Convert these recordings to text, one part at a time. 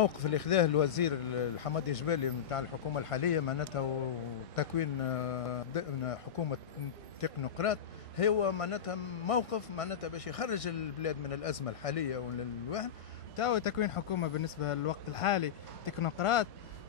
الموقف اللي خذاه الوزير حمادي جبالي نتاع الحكومة الحالية معناتها تكوين آه، حكومة تكنوقراط هو معناتها موقف معناتها باش يخرج البلاد من الأزمة الحالية والواحد تو تكوين حكومة بالنسبة للوقت الحالي تكنوقراط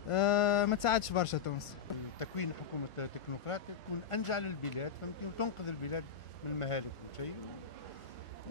أه ما تساعدش برشا تونس. تكوين حكومة تكنوقراط تكون أنجع للبلاد فهمتني؟ وتنقذ البلاد من المهالك شيء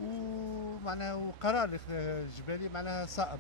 ومعناها وقرار الجبالي معناها صعب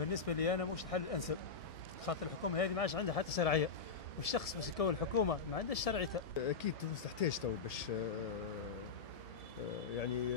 بالنسبة لي أنا مش الحل الانسب خاطر الحكومة هذه ما عادش عندها حتى شرعية. والشخص باش يكون الحكومة ما عندهاش شرعيتها أكيد تونس تحتاج تو باش يعني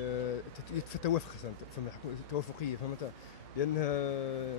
فما توافق فما توافقية فهمت؟ لأن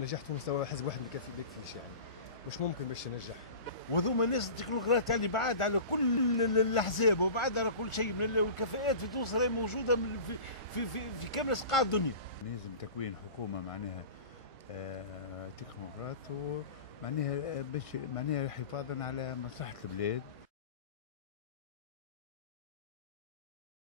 نجاح تونس تو حزب واحد ما يكفيش يعني؟ مش ممكن باش ينجح. وهذوما الناس التكنوقراط اللي بعاد على كل الأحزاب وبعد على كل شيء من الكفاءات في تونس راهي موجودة في في في, في كامل أسقاط الدنيا. لازم تكوين حكومة معناها آه تكنوقراط ومعناها باش معناها حفاظا على مصلحة البلاد.